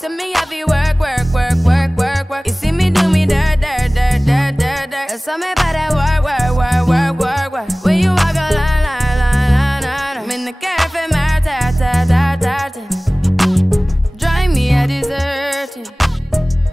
to me, I be work, work, work, work, work, work. You see me do me dirt, dirt, dirt, dirt, dirt, dirt. That's me by that work, work, work, work, work, work. When you walk a line, line, line, line, line. I'm in the cafe, my ta, ta, ta, ta, ta. Drive me a deserting.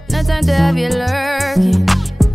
No time to have you lurking.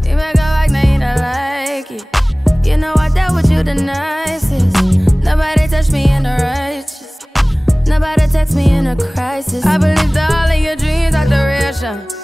You make a like, now you don't like it. You know I dealt with you the nicest. Nobody touched me in the righteous. Nobody text me in a crisis. I believed all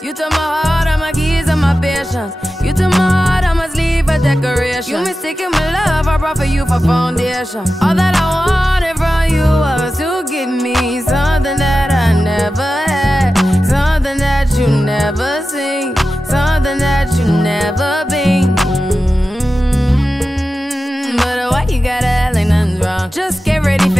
You took my heart, all my keys, and my patience. You took my heart, I must leave a decoration. You mistaken my love, I brought for you for foundation. All that I wanted from you was to give me something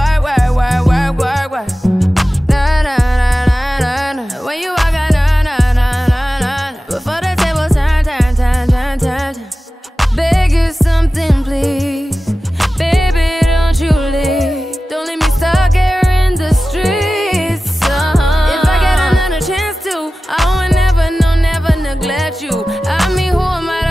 me by that work,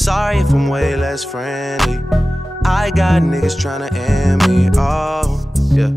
sorry if I'm way less friendly. I got niggas tryna end me. Oh, yeah.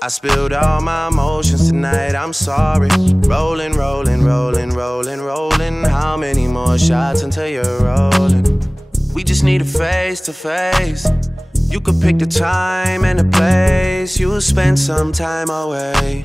I spilled all my emotions tonight, I'm sorry. Rolling, rolling, rolling, rolling, rolling. How many more shots until you're rolling? We just need a face to face. You could pick the time and the place. You'll spend some time away.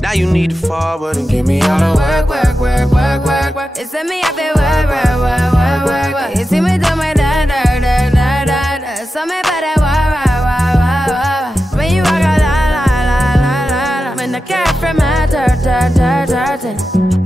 Now you need to forward and give me all the work, work, work, work, work, work. It's me, I feel work, work, work, work, work, work. You see me do my da, da, da, da, da, da. So me wah, wah, wah, wah, wah, wah. When you walk a la, la, la, la, la, la. When the cat from my ta, ta, ta, ta.